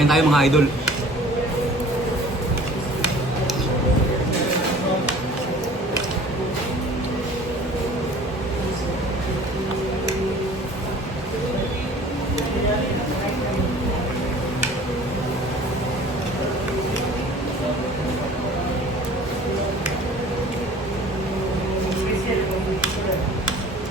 Kain tayo mga idol.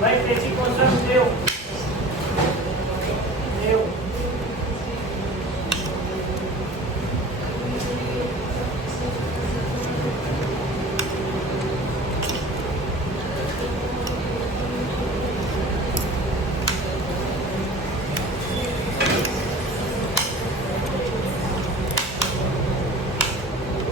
vai pedir com o Deus.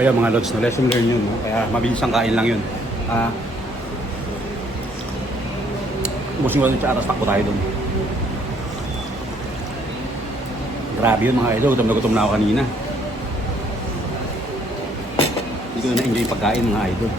Kaya mga lods, no, lesson learned yun. No? Kaya mabilis ang kain lang yun. Ah, Musing wala sa atas, takbo tayo doon. Grabe yun mga idol, gutom na gutom na ako kanina. Hindi ko na na-enjoy yung pagkain mga idol.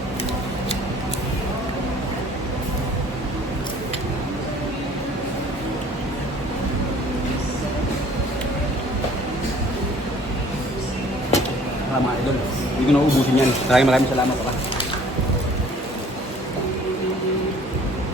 Ah, mga idol, hindi ko na uubusin yan. Maraming maraming salamat pala.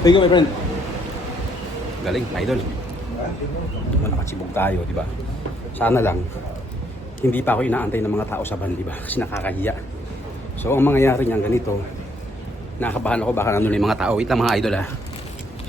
Thank you my friend. Galing, idol. Nakachibog tayo, di ba? Sana lang, hindi pa ako inaantay ng mga tao sa van, di ba? Kasi nakakahiya. So, ang mangyayari niyan ganito, nakabahan ako baka nandun yung mga tao. Wait lang mga idol ha.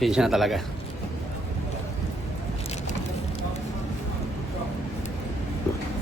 Sinsya na talaga.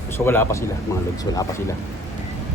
So wala pa sila mga lods, wala pa sila.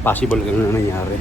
Possible ganun na nangyari.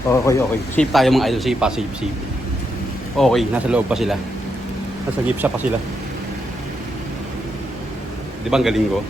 Okay, okay. Safe tayo mga idol, safe pa, safe, safe. Okay, nasa loob pa sila. Nasa gipsa pa sila. Di ba ang galing ko?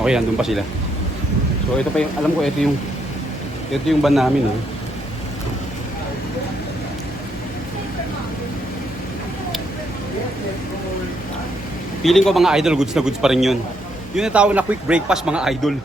Okay, nandun pa sila. So ito pa yung, alam ko ito yung, ito yung van namin ha. Feeling ko mga idol, goods na goods pa rin yun. Yun yung tawag na quick breakfast mga idol.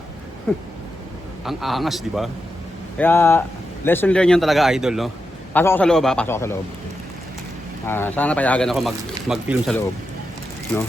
Ang angas, di ba? Kaya, lesson learned yun talaga idol, no? Pasok ako sa loob ha, pasok ako sa loob. Ah, sana payagan ako mag, mag-film sa loob. No?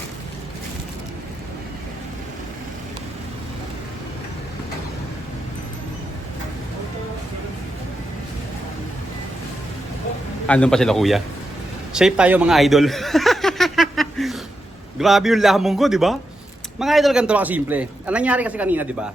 Andun pa sila kuya. Safe tayo mga idol. Grabe yung lamong ko, di ba? Mga idol, ganito lang simple. Ang nangyari kasi kanina, di ba?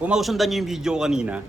Pumausundan nyo yung video kanina.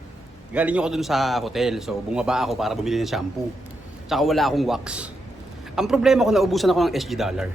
Galing ako dun sa hotel. So, bumaba ako para bumili ng shampoo. Tsaka wala akong wax. Ang problema ko, naubusan ako ng SG dollar.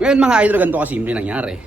Ngayon mga idol, ganito kasimple nangyari.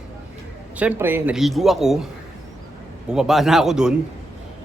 Siyempre, naligo ako. Bumaba na ako dun.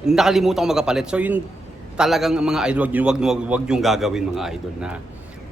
Nakalimutan ko magapalit. So, yun talagang mga idol, wag, wag, wag, wag yung gagawin mga idol na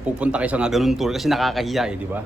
pupunta kayo sa nga ganun tour kasi nakakahiya eh, di ba?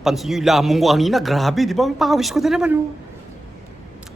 Pansin nyo yung lamong ko kanina, grabe, di ba? Pawis ko na naman, oh.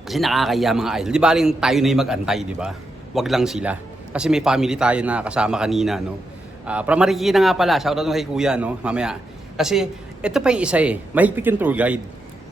Kasi nakakahiya mga idol. Di ba aling tayo na yung mag-antay, di ba? Wag lang sila. Kasi may family tayo na kasama kanina, no? Ah, para Marikina nga pala, shoutout kay kuya, no? Mamaya. Kasi, ito pa yung isa eh. Mahigpit yung tour guide.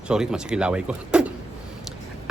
Sorry, tumasik yung laway ko.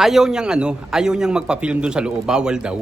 ayaw niyang ano, ayaw niyang magpa-film dun sa loob, bawal daw.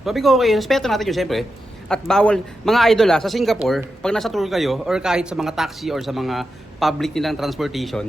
Sabi ko, okay, respeto natin yun, siyempre. At bawal, mga idol ha, sa Singapore, pag nasa tour kayo, or kahit sa mga taxi or sa mga public nilang transportation,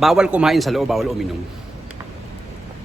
bawal kumain sa loob, bawal uminom.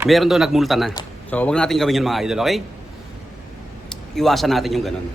Meron doon nagmulta na. So, wag natin gawin yun mga idol, okay? Iwasan natin yung ganun.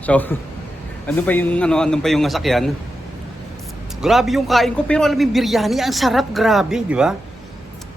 So, andun pa yung, ano, andun pa yung nasakyan. Grabe yung kain ko, pero alam yung biryani, ang sarap, grabe, di ba?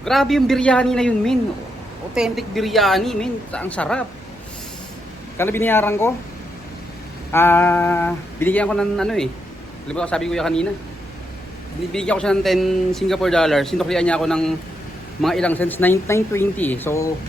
Grabe yung biryani na yun, min. Authentic biryani, min. Ang sarap. Kala binayaran ko? Ah, binigyan ko ng ano eh. Mo, sabi ko ya kanina. Binigyan ko siya ng 10 Singapore dollars. Sinuklian niya ako ng mga ilang cents, 9, 920. So,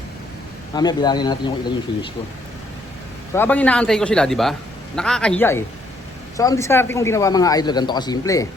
mamaya bilangin natin yung ilan yung finish ko. So, habang inaantay ko sila, di ba? Nakakahiya eh. So, ang diskarte kong ginawa mga idol, ganito kasimple.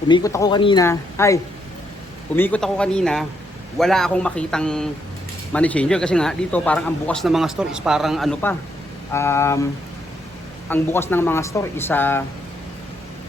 Umikot ako kanina. Ay, umikot ako kanina. Wala akong makitang money changer kasi nga dito parang ang bukas ng mga store is parang ano pa. Um, ang bukas ng mga store is sa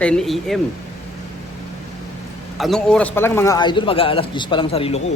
10 a.m. Anong oras pa lang mga idol, mag-aalas 10 pa lang sarilo ko.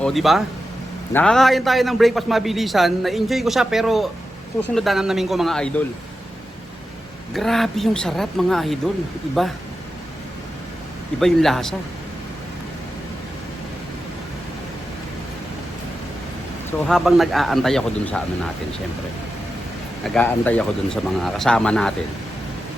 O, di ba? Nakakain tayo ng breakfast mabilisan. Na-enjoy ko siya pero susunod na namin ko mga idol. Grabe yung sarap mga idol. Iba. Iba yung lasa. So habang nag-aantay ako dun sa ano natin, syempre. Nag-aantay ako dun sa mga kasama natin.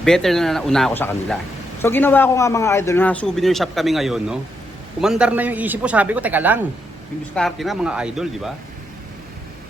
Better na nauna ako sa kanila. So ginawa ko nga mga idol na souvenir shop kami ngayon, no. Kumandar na yung isip ko, sabi ko, teka lang. Yung diskarte na mga idol, di ba?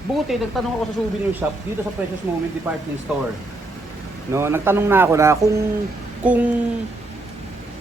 Buti, nagtanong ako sa souvenir shop dito sa Precious Moment Department Store. No, nagtanong na ako na kung kung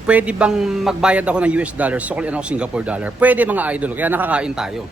pwede bang magbayad ako ng US dollars, suklian ako Singapore dollar. Pwede mga idol, kaya nakakain tayo.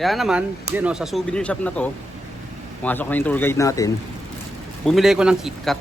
Kaya naman, yun no, sa souvenir shop na to, pumasok na yung tour guide natin, bumili ko ng KitKat.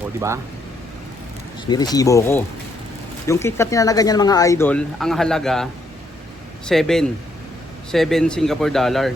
O, di ba? Tapos niresibo ko. Yung KitKat nila na ganyan mga idol, ang halaga 7. 7 Singapore dollar.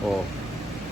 O.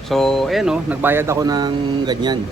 So, ayan o, nagbayad ako ng ganyan.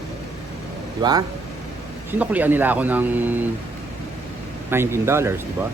Di ba? Sinuklian nila ako ng 19 dollars, di ba?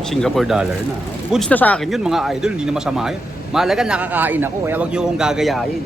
Singapore dollar na. Goods na sa akin yun mga idol, hindi na masama yun. Mahalaga nakakain ako, kaya wag niyo akong gagayahin.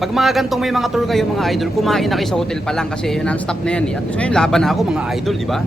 Pag mga gantong may mga tour kayo mga idol, kumain na kayo sa hotel pa lang kasi non-stop na yan eh. At least ngayon laban na ako mga idol, di ba?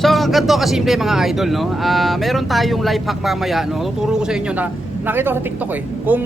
So ganito kasimple mga idol, no? Ah, meron tayong life hack mamaya, no? Tuturo ko sa inyo na nakita ko sa TikTok eh kung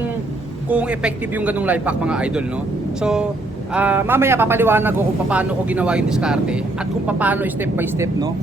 kung effective yung ganung life hack mga idol, no? So ah, mamaya papaliwanag ko kung paano ko ginawa yung diskarte at kung paano step by step, no?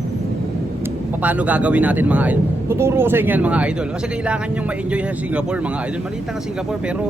Paano gagawin natin mga idol. Tuturo ko sa inyo yan mga idol. Kasi kailangan nyo ma-enjoy sa Singapore mga idol. Maliit lang ang Singapore pero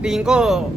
tingin ko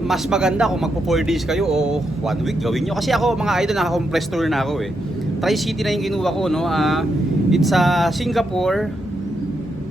mas maganda kung magpo 4 days kayo o 1 week gawin nyo. Kasi ako mga idol naka-compress tour na ako eh. Tri-City na yung kinuha ko no. Ah, it's sa Singapore,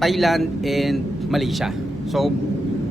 Thailand and Malaysia. So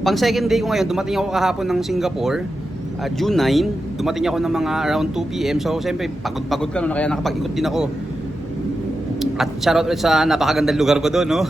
pang second day ko ngayon dumating ako kahapon ng Singapore ah, June 9, dumating ako ng mga around 2 p.m. So, siyempre, pagod-pagod ka no, kaya nakapag-ikot din ako. At shoutout ulit sa napakagandang lugar ko doon, no?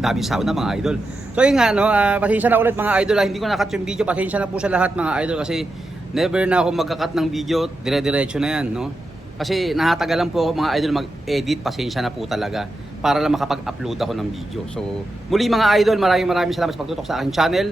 Dami sauna mga idol. So yun nga, no, ah, pasensya na ulit mga idol, ah, hindi ko nakat yung video, pasensya na po sa lahat mga idol kasi never na ako magkakat ng video, dire-diretso na yan, no? Kasi nahatagalan po ako mga idol mag-edit, pasensya na po talaga para lang makapag-upload ako ng video. So, muli mga idol, maraming maraming salamat sa pagtutok sa aking channel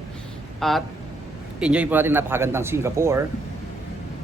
at enjoy po natin napakagandang Singapore,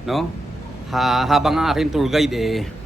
no? Ha, habang ang aking tour guide eh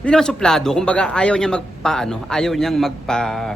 hindi naman suplado, kumbaga ayaw niya magpa ano, ayaw niyang magpa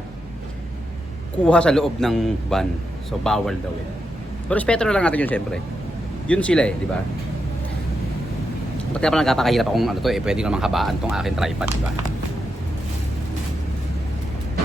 kuha sa loob ng van. So bawal daw eh. Pero respeto na lang natin yun siyempre. Yun sila eh, di ba? Ba't kaya pa nagkapakahirap akong ano to eh, pwede namang habaan tong aking tripod, di ba?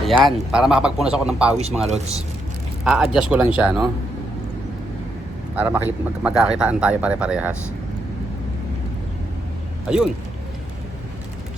Ayan, para makapagpunas ako ng pawis mga lods. A-adjust ko lang siya, no? Para mag, magkakitaan tayo pare-parehas. Ayun.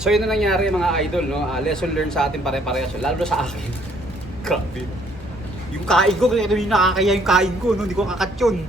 So yun na nangyari mga idol, no? Ah, lesson learned sa atin pare-parehas, lalo na sa akin. Grabe. Yung kain ko, ito yung nakakaya yung kain ko, no? Hindi ko kakat yun.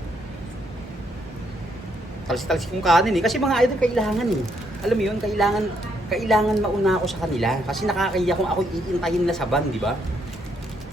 Talsi-talsi kong kanin eh. Kasi mga idol, kailangan eh. Alam mo yun, kailangan, kailangan mauna ako sa kanila. Kasi nakakaya kung ako iintayin nila sa van, di ba?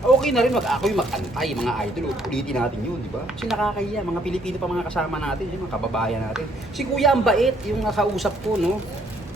Okay na rin mag ako yung mag-antay, mga idol. Ulitin natin yun, di ba? Kasi nakakaya, mga Pilipino pa mga kasama natin, yung mga kababayan natin. Si Kuya ang bait, yung nakausap ko, no?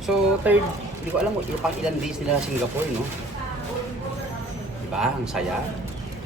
So, third, hindi ko alam kung pang ilan days nila Singapore, no? Di ba? Ang saya.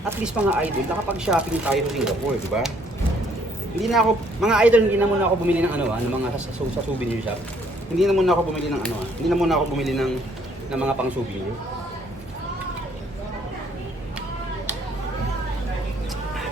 At least mga idol, nakapag-shopping tayo sa Singapore, di ba? Hindi na ako, mga idol, hindi na muna ako bumili ng ano, ah, ng mga sa, sa, souvenir shop. Hindi na muna ako bumili ng ano, ah, hindi na muna ako bumili ng, ng mga pang souvenir.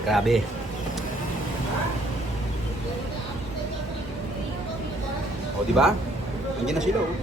Grabe. O, di ba? Nandiyan na sila, oh.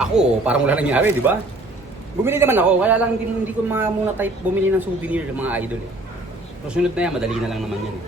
Ako, parang wala nangyari, di ba? Bumili naman ako, wala lang din, hindi ko mga muna type bumili ng souvenir ng mga idol eh. Susunod na yan, madali na lang naman yan eh.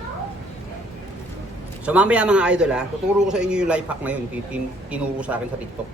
So mamaya mga idol ha, tuturo ko sa inyo yung life hack na yun, tin- tin- tinuro sa akin sa TikTok.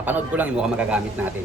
Napanood ko lang yung mukhang magagamit natin.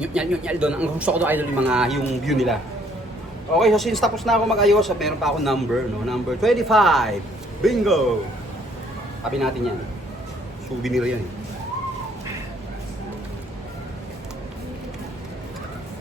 Nyut nyal, nyut nyal doon. Ang gusto ko doon idol yung mga, yung view nila. Okay, so since tapos na ako mag-ayos, meron pa ako number, no? Number 25. Bingo! Tabi natin yan. Souvenir yan eh.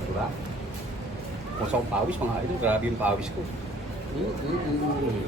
Diba? Kung sa pawis, mga idol, grabe yung pawis ko. Mm-mm.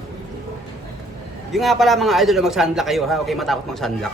Yung nga pala mga idol, mag-sunblock kayo ha. Okay, matakot mag-sunblock.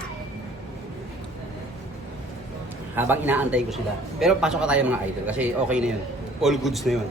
Habang inaantay ko sila. Pero pasok ka tayo mga idol kasi okay na yun. All goods na yun.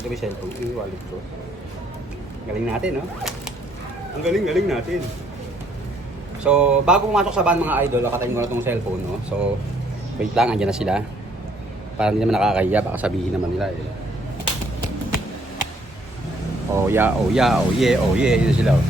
Ito may cellphone. Yung wallet ko. Galing natin, no? Ang galing-galing natin. So, bago pumasok sa van mga idol, nakatayin ko na itong cellphone, no? So, wait lang, andyan na sila. Para hindi naman nakakahiya, baka sabihin naman nila eh. Oh yeah, oh yeah, oh yeah, oh yeah, yun sila. Oh.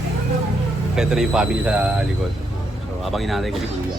Ito na yung family sa likod. So, habang inaantay ko si Kuya.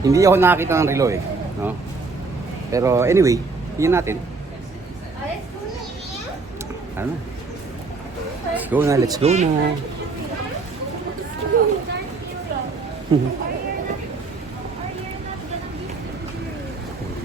Hindi ako nakakita ng relo eh, no? Pero anyway, yun natin. Ano? Let's go na, let's go na.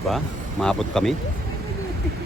Diba? Maabot kami.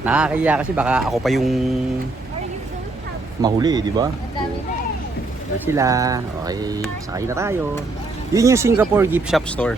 Nakakaya kasi baka ako pa yung mahuli, di ba? Yan sila. Okay, sakay na tayo. Yun yung Singapore gift shop store.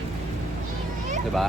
Di ba?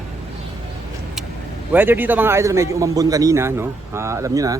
Weather dito mga idol medyo umambon kanina, no? Ah, alam nyo na.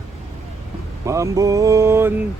Maambon.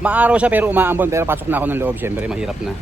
Maaraw siya pero umaambon pero pasok na ako ng loob syempre mahirap na.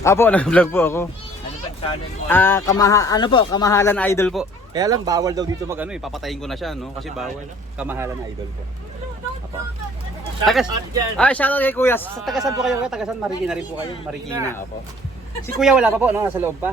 Apo, nag-vlog po ako. Ano pang channel mo? Ah, kamaha ano po, kamahalan idol po. Kaya lang bawal daw dito mag ano eh, papatayin ko na siya no kasi bawal. Kamahalan na idol ko. Apo. Tagas. Ah, shoutout kay Kuya. Sa tagasan po kayo, Kuya. Tagasan Marikina rin po kayo. Marikina, opo. Si Kuya wala pa po, no? Nasa loob pa.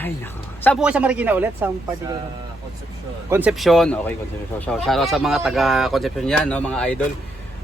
Ay, nako. Saan po kayo sa Marikina ulit? Sa particular? Concepcion. Concepcion. Okay, Concepcion. So, shoutout sa mga taga Concepcion yan, no, mga idol.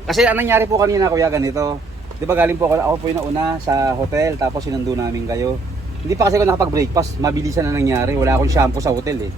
Kasi anong nangyari po kanina, kuya, ganito. 'Di ba galing po ako, ako po yung nauna sa hotel, tapos sinundo namin kayo. Hindi pa kasi ako nakapag-breakfast, mabilisan na nangyari. Wala akong shampoo sa hotel eh.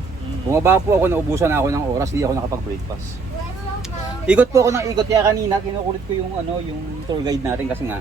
Bumaba po ako, naubusan na ako ng oras, hindi ako nakapag-breakfast. Ikot po ako ng ikot kaya kanina, kinukulit ko yung ano, yung tour guide natin kasi nga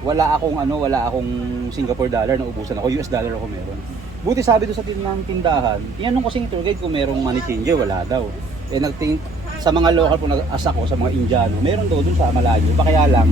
wala akong ano, wala akong Singapore dollar na ubusan ako, US dollar ako meron. Buti sabi doon sa tinang tindahan, tinanong ko si tour guide kung merong money changer, wala daw. Eh nagting sa mga local po nag-asa ko sa mga Indiano, meron daw doon sa Malayo. Pa kaya lang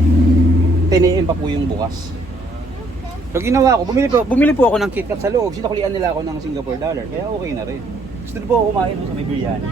10 AM pa po yung bukas. So ginawa ko, bumili po, bumili po ako ng KitKat sa loob. Sinaklian nila ako ng Singapore dollar. Kaya okay na rin. Gusto po ako kumain sa may biryani.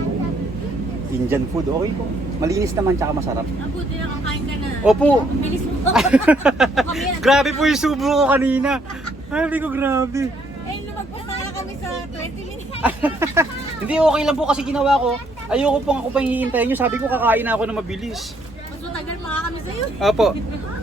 Indian food, okay po. Malinis naman tsaka masarap. Mabuti na kakain ka na. Opo. Bilis mo. Na. Grabe po yung subo ko kanina. Sabi ko grabe. Eh, lumagpas na kami sa 20 minutes. Hindi okay lang po kasi ginawa ko. Ayoko po ako pa hihintayin nyo. Sabi ko kakain na ako na mabilis. Mas matagal pa kami sa'yo. Opo.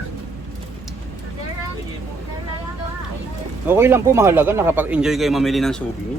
Okay lang po mahalaga nakapag-enjoy kayo mamili ng souvenir.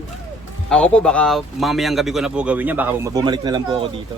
Ako po baka mamayang gabi ko na po gawin yan. Baka bumalik na lang po ako dito.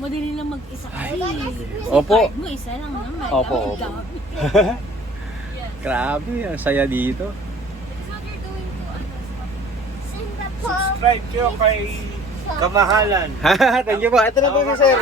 Madali lang mag-isa kasi. Opo. Card mo, isa lang naman. Opo, Ang opo. dami. Grabe, ang saya dito. Subscribe kayo kay Kamahalan. Thank you po. Ito na po si sir.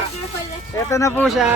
Ito na po siya.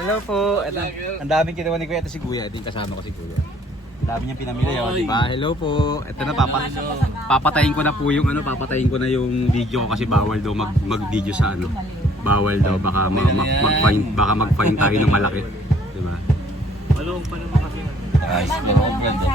Hello po. Ito, ang daming kinuha ni Kuya. Ito si Kuya. Ito yung kasama ko si Kuya. Dami niyang pinamili, oh, di ba? Hello po. Ito na papa papatayin ko na po yung ano, papatayin ko na yung video ko kasi bawal daw mag mag-video sa ano. Bawal daw baka ma, ma, mag-fine baka mag-fine tayo ng malaki, di ba? Malung pa naman kasi. Ayos lang ang ganda.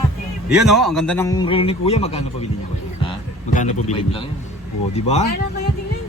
Yun oh, ang ganda ng reel ni Kuya. Magkano pa bilhin niya? Kuya? Ha? Magkano pa Five niya? yun. Oh, di ba? Kaya lang kaya tingnan.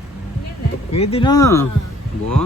Pwede na. Ba?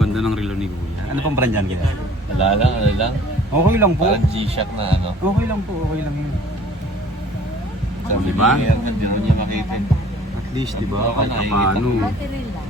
Ganda ng relo ni Kuya. Ano pang brand yan lang, ano lang. Okay lang po. Parang G-Shock na ano. Okay lang po, okay lang yun. Sabi Diba? niya, hindi rin niya makita. At least, di ba? Oo, Kahit nakikita. paano. Battery lang.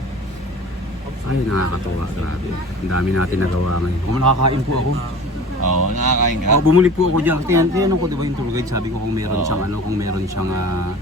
Ay, nakakatuwa. Grabe. Ang dami natin nagawa ngayon. Kung nakakain po ako. Oo, nakakain ka. Oh, bumuli po ako dyan. Tiyan, tiyanong ko, di ba yung tour guide? Sabi ko kung meron Oo. siyang ano, kung meron siyang ah,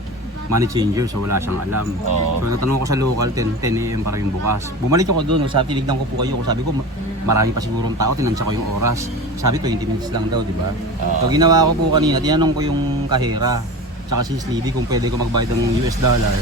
money changer, so wala siyang alam. Oo. So natanong ko sa local, 10, 10 a.m. para yung bukas. Bumalik ako doon, sabi tinignan ko po kayo. Sabi ko, ma- marami pa sigurong tao, tinansya ko yung oras. Sabi 20 minutes lang daw, di ba? Oo. So ginawa ko po kanina, tinanong ko yung kahera, tsaka si Sleedy kung pwede ko magbayad ng US dollar.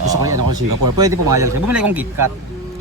Gusto ko Oo. yan ako sa Singapore. Pwede pumayag siya. Bumili akong KitKat.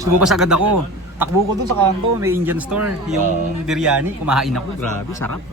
Lumabas agad ako. Takbo ko doon sa kanto, may Indian store. Yung biryani, kumahain ako. Grabe, sarap.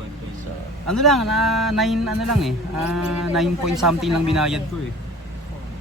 Ano lang, na 9 ano lang eh. Ah, 9 point something lang binayad ko eh.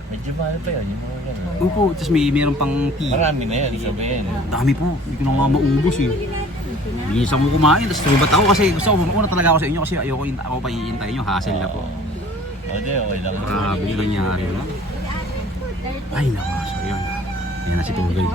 Medyo mahal pa yun, yung mga gano'n. Opo, tapos may meron pang tea. Marami na yan, sabihin. Dami po, hindi ko na nga maubos eh. Minsan ko kumain, tapos lubat ako kasi gusto ko, una talaga ako sa inyo kasi ayoko ako pa iintayin nyo, hassle na po. Oo, di, okay lang. Grabe yung nangyari. no? Ay, naku, so yun. Yan na si Tugay.